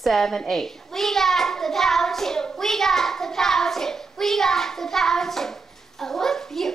seven, eight. We got the power to. We got the power to. We got the power to. Oh, love you.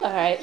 All right.